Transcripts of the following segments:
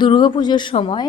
দুর্গাপুজোর সময়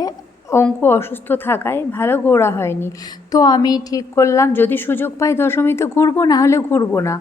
অঙ্কু অসুস্থ থাকায় ভালো ঘোরা হয়নি। তো আমি ঠিক করলাম, যদি সুযোগ পাই দশমীতে ঘুরবো না হলে ঘুরবো না।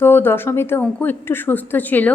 তো দশমীতে অঙ্কু একটু সুস্থ ছিল,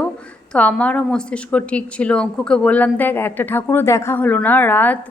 তো আমারও মস্তিষ্ক ঠিক ছিল। অঙ্কুকে বললাম, দেখ, একটা ঠাকুরও দেখা হলো না। রাত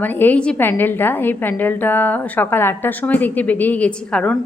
মানে এই যে প্যান্ডেলটা, এই প্যান্ডেলটা সকাল আটটার সময় দেখতে বেরিয়ে গেছি। কারণ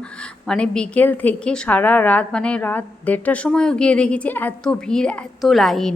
মানে বিকেল থেকে সারা রাত মানে রাত দেড়টার সময়ও গিয়ে দেখেছি, এত ভিড়, এত লাইন।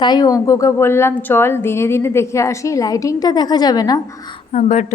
তাই অঙ্ককে বললাম, চল দিনে দিনে দেখে আসি। লাইটিংটা দেখা যাবে না বাট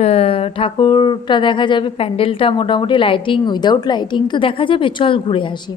ঠাকুরটা দেখা যাবে, প্যান্ডেলটা মোটামুটি লাইটিং উইদাউট লাইটিং তো দেখা যাবে। চল ঘুরে আসি।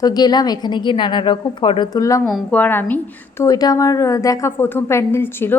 তো গেলাম, এখানে গিয়ে নানা রকম ফটো তুললাম, অঙ্ক আর আমি। তো এটা আমার দেখা প্রথম প্যান্ডেল ছিল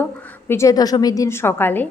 বিজয় দশমীর দিন সকালে।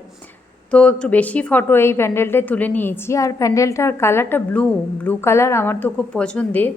তো একটু বেশি ফটো এই প্যান্ডেলটায় তুলে নিয়েছি। আর প্যান্ডেলটার কালারটা ব্লু ব্লু কালার আমার তো খুব পছন্দের।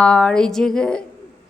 আর এই যে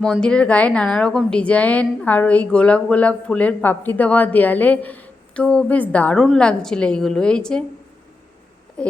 মন্দিরের গায়ে নানা রকম ডিজাইন আর ওই গোলাপ গোলাপ ফুলের পাপড়ি দেওয়া দেয়ালে তো বেশ দারুণ লাগছিল এইগুলো। এই যে,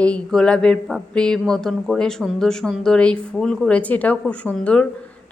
এই গোলাপের পাপড়ি মতন করে সুন্দর সুন্দর এই ফুল করেছে, এটাও খুব সুন্দর,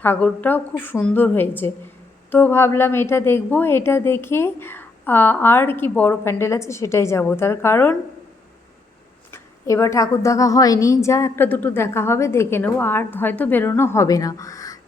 ঠাকুরটাও খুব সুন্দর হয়েছে। তো ভাবলাম এটা দেখব, এটা দেখে আর কি বড় প্যান্ডেল আছে সেটাই যাব। তার কারণ, এবার ঠাকুর দেখা হয়নি, যা একটা দুটো দেখা হবে, দেখে নেব, আর হয়তো বেরোনো হবে না।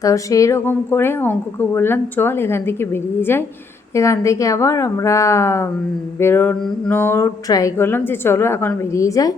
তো সেই রকম করে অঙ্ককে বললাম, চল এখান থেকে বেরিয়ে যাই। এখান থেকে আবার আমরা বেরোনোর ট্রাই করলাম যে চলো এখন বেরিয়ে যাই।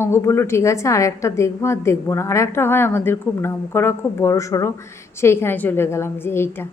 অঙ্ক বলল, ঠিক আছে, আর একটা দেখব আর দেখব না। আর একটা হয় আমাদের খুব নাম করা খুব বড় সড়ো, সেইখানে চলে গেলাম যে এইটা।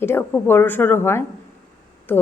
এটাও খুব বড় সড়ো হয়। তো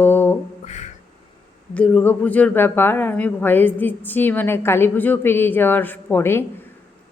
দুর্গা পুজোর ব্যাপার, আমি ভয়েস দিচ্ছি মানে কালী পুজো পেরিয়ে যাওয়ার পরে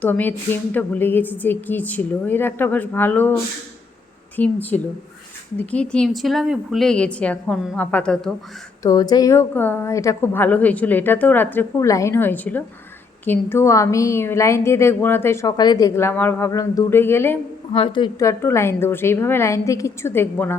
তো আমি থিমটা ভুলে গেছি যে কী ছিল। এর একটা বেশ ভালো থিম ছিল। কী থিম ছিল আমি ভুলে গেছি এখন আপাতত। তো যাই হোক এটা খুব ভালো হয়েছিল। এটাতেও রাত্রে খুব লাইন হয়েছিল। কিন্তু আমি লাইন দিয়ে দেখব না, তাই সকালে দেখলাম। আর ভাবলাম দূরে গেলে হয়তো একটু একটু লাইন দেবো। সেইভাবে লাইন দিয়ে কিচ্ছু দেখব না।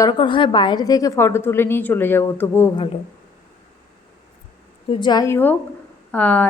দরকার হয় বাইরে থেকে ফটো তুলে নিয়ে চলে যাব, তবুও ভালো। তো যাই হোক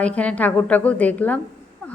এখানে ঠাকুর ঠাকুর দেখলাম।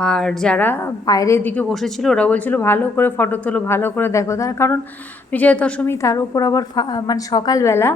আর যারা বাইরের দিকে বসেছিল, ওরা বলছিল, ভালো করে ফটো তোলো, ভালো করে দেখো। তার কারণ বিজয়া দশমী তার উপর আবার মানে সকালবেলা,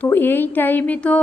তো এই টাইমে তো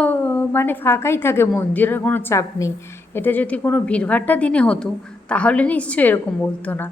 মানে ফাঁকাই থাকে মন্দিরের কোনো চাপ নেই। এটা যদি কোনো ভিড়ভাট্টা দিনে হতো, তাহলে নিশ্চয়ই এরকম বলতো না।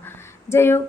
যাই হোক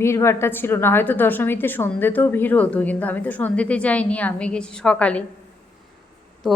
ভিড়ভাট্টা ছিল না। হয়তো দশমীতে সন্ধ্যেতেও ভিড় হতো, কিন্তু আমি তো সন্ধ্যেতে যাইনি, আমি গেছি সকালে। তো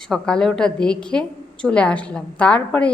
সকালে ওটা দেখে চলে আসলাম। তারপরে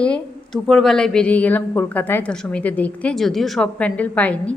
দুপুরবেলায় বেরিয়ে গেলাম কলকাতায় দশমীতে দেখতে, যদিও সব প্যান্ডেল পাইনি।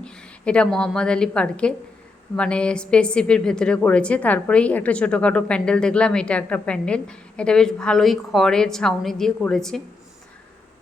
এটা মোহাম্মদ আলী পার্কে মানে স্পেসশিপের ভেতরে করেছে। তারপরেই একটা ছোটোখাটো প্যান্ডেল দেখলাম, এটা একটা প্যান্ডেল। এটা বেশ ভালোই খড়ের ছাউনি দিয়ে করেছে।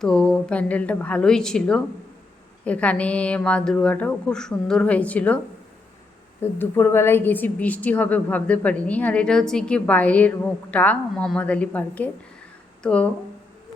তো প্যান্ডেলটা ভালোই ছিল। এখানে মা দুর্গাটাও খুব সুন্দর হয়েছিল। তো দুপুরবেলায় গেছি, বৃষ্টি হবে ভাবতে পারিনি। আর এটা হচ্ছে কি, বাইরের মুখটা মোহাম্মদ আলী পার্কের। তো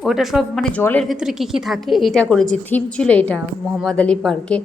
ওটা সব মানে জলের ভেতরে কী কী থাকে? এটা করেছে। থিম ছিল এটা, মোহাম্মদ আলী পার্কে।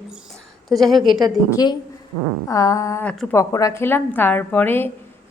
তো যাই হোক, এটা দেখে একটু পকোড়া খেলাম। তারপরে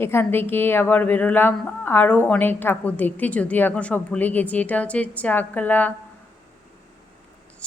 এখান থেকে আবার বেরোলাম। আরও অনেক ঠাকুর দেখতে, যদিও এখন সব ভুলে গেছি। এটা হচ্ছে চাকলা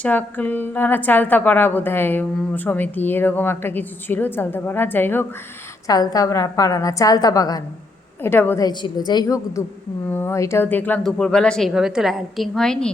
চাকলা না, চালতাপাড়া বোধ হয় সমিতি। এরকম একটা কিছু ছিল, চালতাপাড়া। যাই হোক চালতা পাড়া না, চালতা বাগান। এটা বোধহয় ছিল। যাই হোক এটাও দেখলাম দুপুরবেলা সেইভাবে তো লাইটিং হয়নি।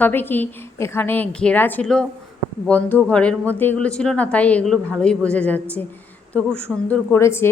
তবে কি এখানে ঘেরা ছিল, বন্ধ ঘরের মধ্যে এগুলো ছিল না, তাই এগুলো ভালোই বোঝা যাচ্ছে। তো খুব সুন্দর করেছে,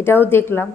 এটাও দেখলাম।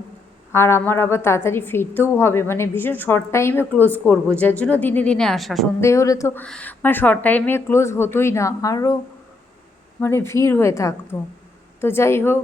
আর আমার আবার তাড়াতাড়ি ফিরতেও হবে মানে ভীষণ শর্ট টাইমে ক্লোজ করব, যার জন্য দিনে দিনে আসা। সন্ধে হলে তো মানে শর্ট টাইমে ক্লোজ হতোই না আরও মানে ভিড় হয়ে থাকতো। তো যাই হোক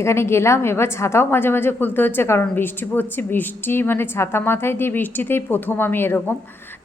এখানে গেলাম, এবার ছাতাও মাঝে মাঝে খুলতে হচ্ছে, কারণ বৃষ্টি পড়ছে। বৃষ্টি মানে ছাতা মাথায় দিয়ে বৃষ্টিতেই প্রথম আমি এরকম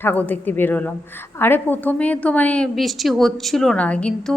ঠাকুর দেখতে বেরোলাম। আরে প্রথমে তো মানে বৃষ্টি হচ্ছিল না, কিন্তু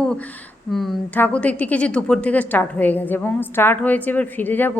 ঠাকুর দেখতে গেছি দুপুর থেকে স্টার্ট হয়ে গেছে এবং স্টার্ট হয়েছে, এবার ফিরে যাব,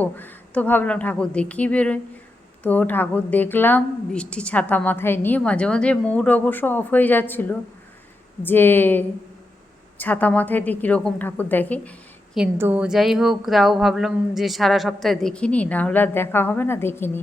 তো ভাবলাম ঠাকুর দেখেই বেরোয় তো ঠাকুর দেখলাম, বৃষ্টি ছাতা মাথায় নিয়ে মাঝে মাঝে মুড অবশ্য অফ হয়ে যাচ্ছিল যে ছাতা মাথায় দিয়ে কীরকম ঠাকুর দেখে। কিন্তু যাই হোক, তাও ভাবলাম যে সারা সপ্তাহে দেখিনি, না হলে আর দেখা হবে না, দেখিনি।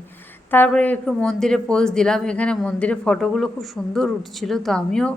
তারপরে একটু মন্দিরে পোজ দিলাম, এখানে মন্দিরে ফটোগুলো খুব সুন্দর উঠছিল, তো আমিও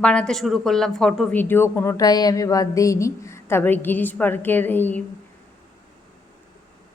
বানাতে শুরু করলাম। ফটো ভিডিও কোনোটাই আমি বাদ দিইনি। তারপরে গিরিশ পার্কের এই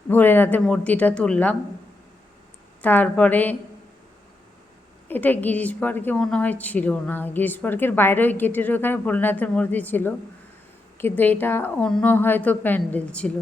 ভোলেনাথের মূর্তিটা তুললাম। তারপরে এটা গিরিশ পার্কে মনে হয় ছিল না। গিরিশ পার্কের বাইরে ওই গেটের ওখানে ভোলেনাথের মূর্তি ছিল। কিন্তু এটা অন্য হয়তো প্যান্ডেল ছিল।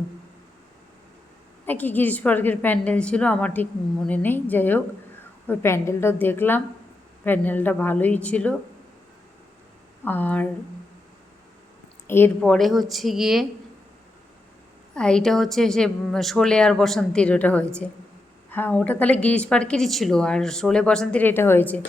নাকি গিরিশ পার্কের প্যান্ডেল ছিল, আমার ঠিক মনে নেই। যাই হোক, ওই প্যান্ডেলটাও দেখলাম। প্যান্ডেলটা ভালোই ছিল। আর এরপরে হচ্ছে গিয়ে, এইটা হচ্ছে সে, শোলে আর বসন্তীর ওটা হয়েছে। হ্যাঁ ওটা তাহলে গিরিশ পার্কেরই ছিল, আর শোলে বসন্তীর এটা হয়েছে।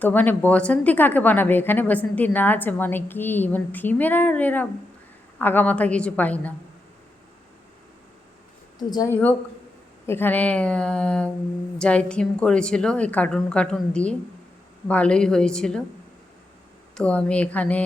তো মানে বসন্তী কাকে বানাবে? এখানে বসন্তী নাচ মানে কি? মানে থিমের আর এরা আগামাথা কিছু পাই না। তো যাই হোক, এখানে যাই থিম করেছিল, এই কার্টুন কার্টুন দিয়ে ভালোই হয়েছিল। তো আমি এখানে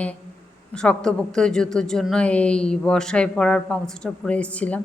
শক্তপোক্ত জুতোর জন্য এই বর্ষায় পরার পাংশটা পরে এসেছিলাম।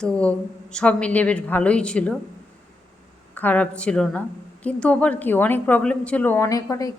তো সব মিলিয়ে বেশ ভালোই ছিল, খারাপ ছিল না। কিন্তু আবার কি, অনেক প্রবলেম ছিল, অনেক অনেক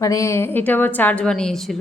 মানে এটা আবার চার্জ বানিয়েছিল।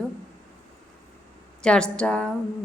চার্জটা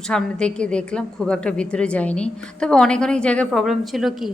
সামনে থেকে দেখলাম, খুব একটা ভিতরে যায়নি তবে অনেক অনেক জায়গায় প্রবলেম ছিল কি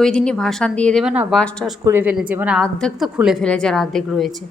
ওই দিনই ভাসান দিয়ে দেবে না বাস টাস খুলে ফেলেছে মানে অর্ধেক তো খুলে ফেলেছে আর অর্ধেক রয়েছে।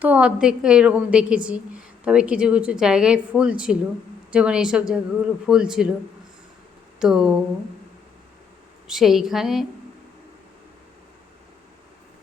তো অর্ধেক এরকম দেখেছি, তবে কিছু কিছু জায়গায় ফুল ছিল, যেমন এইসব জায়গাগুলো ফুল ছিল। তো সেইখানে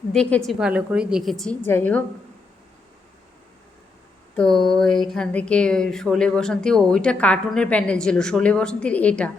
দেখেছি, ভালো করেই দেখেছি, যাই হোক। তো এখান থেকে শোলে বসন্তী ওইটা কার্টুনের প্যান্ডেল ছিল, শোলে বসন্তীর এটা।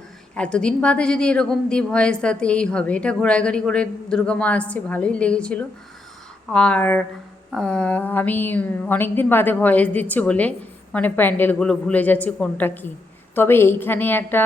এতদিন বাদে যদি এরকম দিই ভয়েস তাতে এই হবে। এটা ঘোড়ায় গাড়ি করে দুর্গা মা আসছে, ভালোই লেগেছিলো। আর আমি অনেক দিন বাদে ভয়েস দিচ্ছি বলে মানে প্যান্ডেলগুলো ভুলে যাচ্ছি কোনটা কী। তবে এইখানে একটা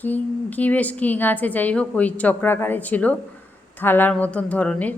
কিং, কি বেশ কিং আছে, যাই হোক, ওই চক্রাকারে ছিল থালার মতন ধরনের।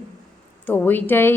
তো ওইটাই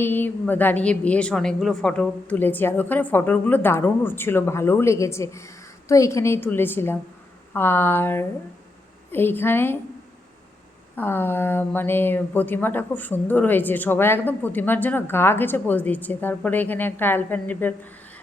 দাঁড়িয়ে বেশ অনেকগুলো ফটো তুলেছি। আর ওখানে ফটোগুলো দারুণ উঠছিল, ভালোও লেগেছে। তো এইখানেই তুলেছিলাম। আর এইখানে মানে প্রতিমাটা খুব সুন্দর হয়েছে। সবাই একদম প্রতিমার জন্য গা ঘেঁচে পোজ দিচ্ছে। তারপরে এখানে একটা অ্যালপেন লিভার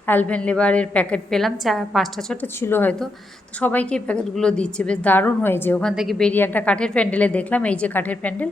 অ্যালপেন লিভারের প্যাকেট পেলাম। চা, পাঁচটা, ছটা ছিল হয়তো। তো সবাইকে এই প্যাকেটগুলো দিচ্ছে। বেশ দারুণ হয়েছে। ওখান থেকে বেরিয়ে একটা কাঠের প্যান্ডেলে দেখলাম। এই যে কাঠের প্যান্ডেল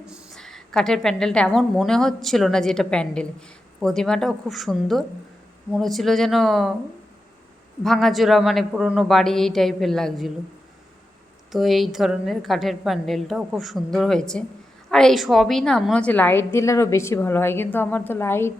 কাঠের প্যান্ডেলটা এমন মনে হচ্ছিল না যে এটা প্যান্ডেল। প্রতিমাটাও খুব সুন্দর। মনে হচ্ছিল যেন ভাঙাচোরা মানে পুরনো বাড়ি এই টাইপের লাগছিল। তো এই ধরনের কাঠের প্যান্ডেলটাও খুব সুন্দর হয়েছে। আর এই সবই না, মনে হচ্ছে লাইট দিলে আরও বেশি ভালো হয়। কিন্তু আমার তো লাইট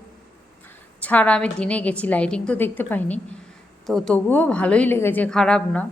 ছাড়া আমি দিনে গেছি। লাইটিং তো দেখতে পাইনি। তো তবুও ভালোই লেগেছে, খারাপ না।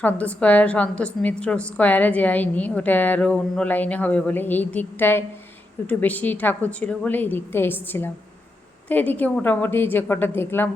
সন্তোষ স্কোয়ার সন্তোষ মিত্র স্কোয়ারে যাইনি ওটা আরও অন্য লাইনে হবে বলে। এই দিকটায় একটু বেশি ঠাকুর ছিল বলে এই দিকটায় এসছিলাম। তো এদিকে মোটামুটি যে কটা দেখলাম,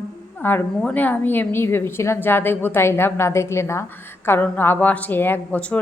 আর মনে আমি এমনি ভেবেছিলাম, যা দেখব তাই লাভ, না দেখলে না। কারণ আবার সে এক বছর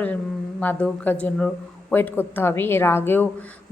মা দুর্গার জন্য ওয়েট করতে হবে। এর আগেও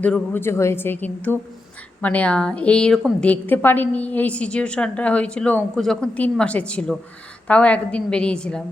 দুর্গাপুজো হয়েছে, কিন্তু মানে এই রকম দেখতে পারিনি। এই সিচুয়েশনটা হয়েছিল অঙ্কু যখন তিন মাসের ছিল, তাও একদিন বেরিয়েছিলাম।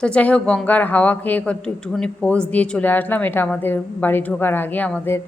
তো যাই হোক, গঙ্গার হাওয়া খেয়ে একটু, একটুখানি পোজ দিয়ে চলে আসলাম। এটা আমাদের বাড়ি ঢোকার আগে আমাদের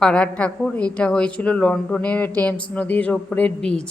পাড়ার ঠাকুর। এটা হয়েছিল লন্ডনের টেমস নদীর ওপরের ব্রিজ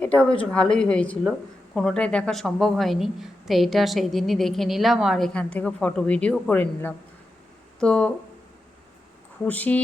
এটাও বেশ ভালোই হয়েছিল। কোনোটাই দেখা সম্ভব হয়নি। তো এটা সেই দিনই দেখে নিলাম আর এখান থেকে ফটো ভিডিও করে নিলাম। তো খুশি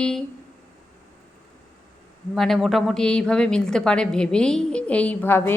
মানে মোটামুটি এইভাবে মিলতে পারে ভেবেই এইভাবে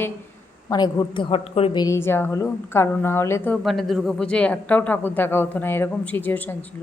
মানে ঘুরতে হট করে বেরিয়ে যাওয়া হলো। কারণ না হলে তো মানে দুর্গাপুজোয় একটাও ঠাকুর দেখা হতো না, এরকম সিচুয়েশান ছিল।